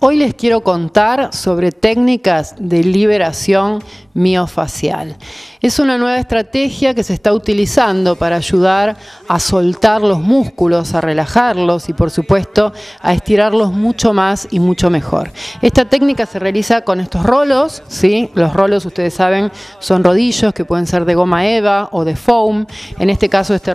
Hoy les quiero contar sobre técnicas de liberación miofacial. Es una nueva estrategia que se está utilizando para ayudar a soltar los músculos, a relajarlos y por supuesto a estirarlos mucho más y mucho mejor. Esta técnica se realiza con estos rolos, ¿sí? Los rolos ustedes saben son rodillos que pueden ser de goma eva o de foam. En este caso este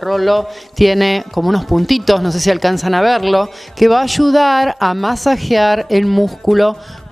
rolo tiene como unos puntitos, no sé si alcanzan a verlo, que va a ayudar a masajear el músculo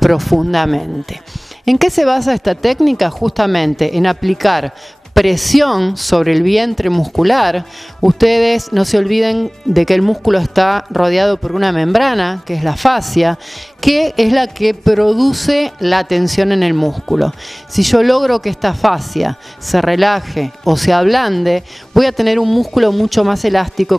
profundamente. ¿En qué se basa esta técnica? Justamente en aplicar presión sobre el vientre muscular. Ustedes no se olviden de que el músculo está rodeado por una membrana, que es la fascia, que es la que produce la tensión en el músculo. Si yo logro que esta fascia se relaje o se ablande, voy a tener un músculo mucho más elástico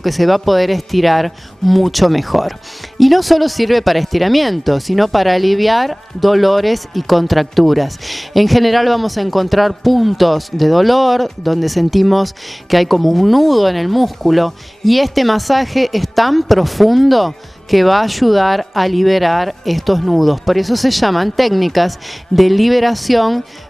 que se va a poder estirar mucho mejor. Y no solo sirve para estiramiento, sino para aliviar dolores y contracturas. En general vamos a encontrar puntos de dolor donde sentimos que hay como un nudo en el músculo y este masaje es tan profundo que va a ayudar a liberar estos nudos. Por eso se llaman técnicas de liberación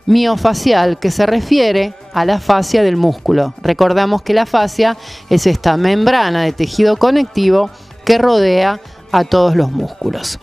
miofacial, que se refiere a la fascia del músculo. Recordamos que la fascia es esta membrana de tejido conectivo que rodea a todos los músculos.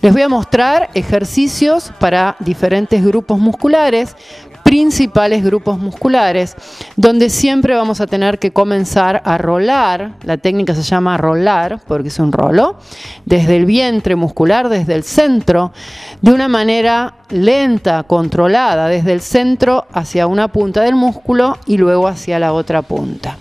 Les voy a mostrar ejercicios para diferentes grupos musculares principales grupos musculares, donde siempre vamos a tener que comenzar a rolar, la técnica se llama rolar, porque es un rolo, desde el vientre muscular, desde el centro, de una manera lenta, controlada, desde el centro hacia una punta del músculo y luego hacia la otra punta.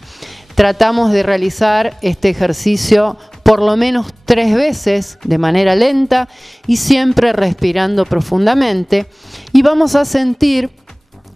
Tratamos de realizar este ejercicio por lo menos tres veces de manera lenta y siempre respirando profundamente y vamos a sentir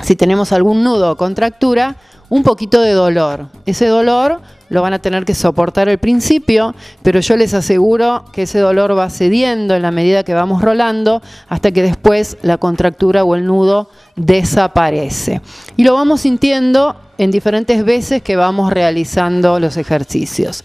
si tenemos algún nudo o contractura, un poquito de dolor. Ese dolor lo van a tener que soportar al principio, pero yo les aseguro que ese dolor va cediendo en la medida que vamos rolando hasta que después la contractura o el nudo desaparece. Y lo vamos sintiendo en diferentes veces que vamos realizando los ejercicios.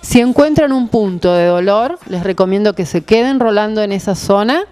Si encuentran un punto de dolor, les recomiendo que se queden rolando en esa zona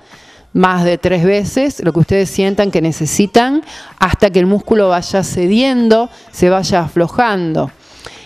más de tres veces, lo que ustedes sientan que necesitan, hasta que el músculo vaya cediendo, se vaya aflojando.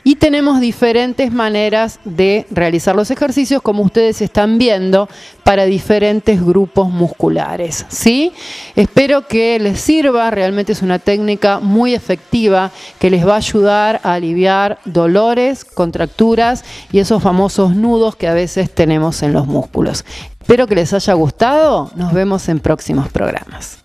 Y tenemos diferentes maneras de realizar los ejercicios, como ustedes están viendo, para diferentes grupos musculares. ¿sí? Espero que les sirva, realmente es una técnica muy efectiva que les va a ayudar a aliviar dolores, contracturas y esos famosos nudos que a veces tenemos en los músculos. Espero que les haya gustado. Nos vemos en próximos programas.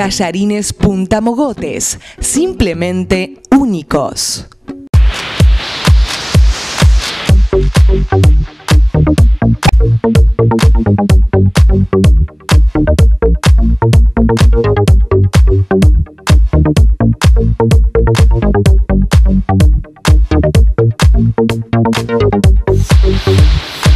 Tallarines puntamogotes, simplemente únicos.